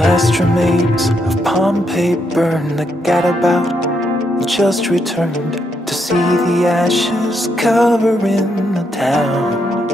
extra remains of Pompeii burn The gadabout. Just returned To see the ashes covering the town.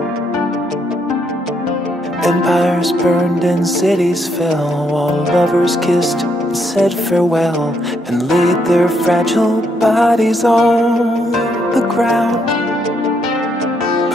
Empires burned and cities fell While lovers kissed and said farewell And laid their fragile bodies on the ground.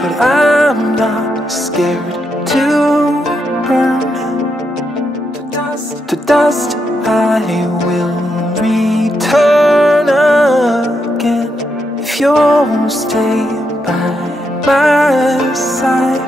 But I'm not scared to burn to dust I will return again. If you'll stay by my side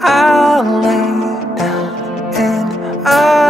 I'll lay down and I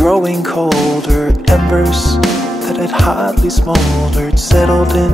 growing colder. Embers that had hardly smoldered settled in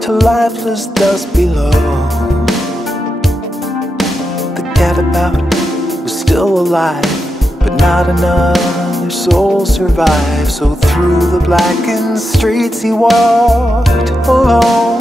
to lifeless dust below. The gadabout was still alive, but not another soul survived. So through the blackened streets he walked alone.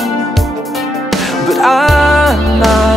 But I'm not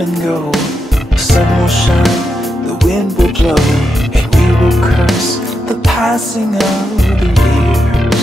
come and go. The sun will shine, the wind will blow, and we will curse the passing of the years.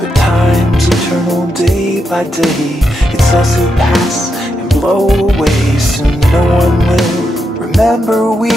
But time's eternal day by day, it's us who pass and blow away. Soon no one will remember we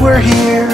were here.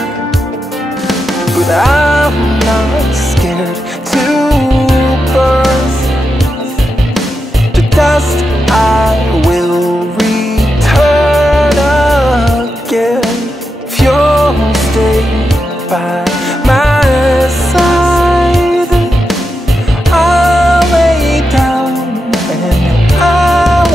But I'm not